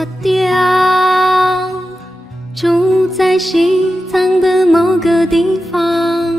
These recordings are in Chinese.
阿刁住在西藏的某个地方，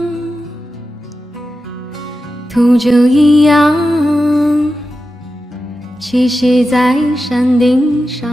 秃鹫一样栖息在山顶上。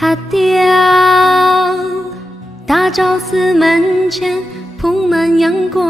阿刁大昭寺门前铺满阳光。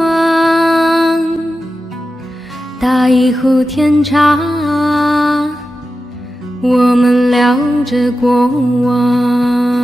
打一壶甜茶，我们聊着过往。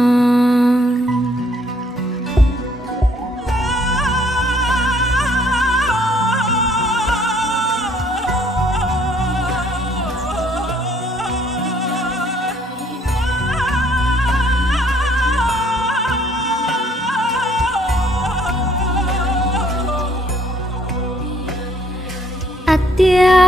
阿刁，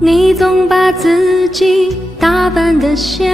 你总把自己打扮得像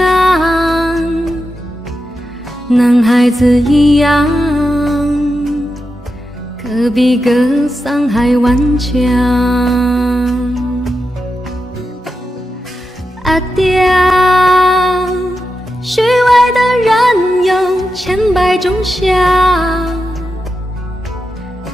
男孩子一样，可比格桑还顽强。阿刁，虚伪的人有千百种相。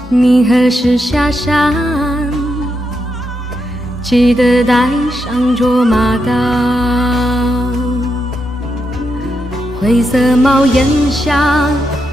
你何时下山？记得带上卓玛刀。灰色帽檐下，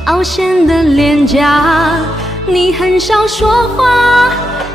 凹陷的脸颊，你很少说话，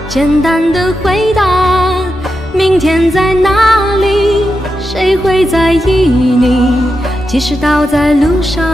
简单的回答。明天在哪里？谁会在意你？即使倒在路上。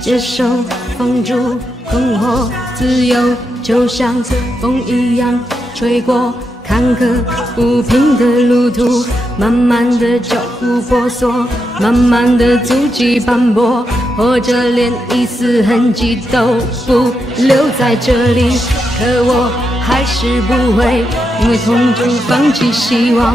接受放逐困惑，自由就像风一样吹过坎坷不平的路途，慢慢的脚步婆娑，慢慢的足迹斑驳，或者连一丝痕迹都不留在这里。可我还是不会因为痛苦放弃希望，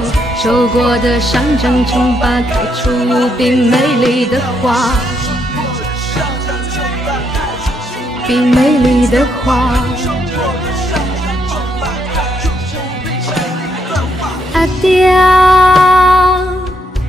受过的伤长成疤，开出无比美丽的花。比美丽的花。阿刁，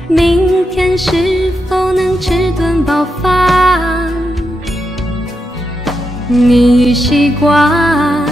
明天是否能吃顿饱饭？你已习惯，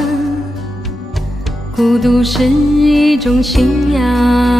孤独是一种信仰。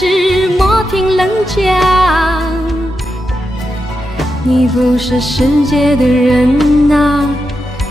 现实磨平棱角。你不是世界的人啊，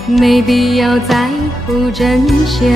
没必要在乎真相。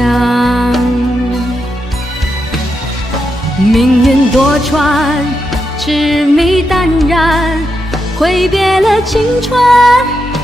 命运多舛，痴迷淡然，挥别了青春，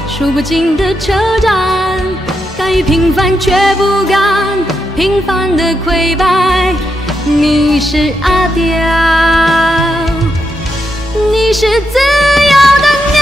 数不尽的车站，该平凡却不甘平凡的溃败。你是阿刁，你是自由的鸟。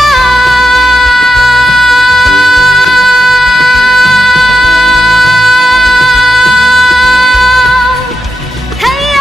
嘿呀，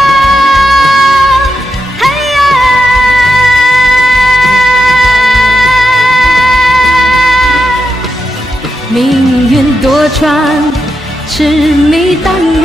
嘿呀，命运多舛，痴迷淡。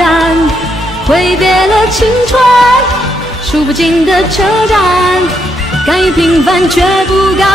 挥别了青春，数不尽的车站，敢于平凡却不甘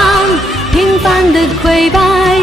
平凡的溃败。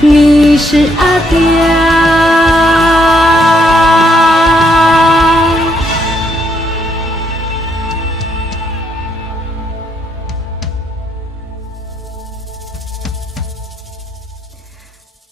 你是阿刁。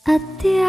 阿刁，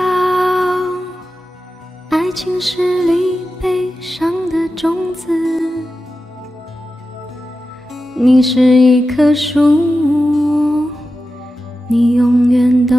爱情是粒悲伤的种子，你是一棵树，你永远都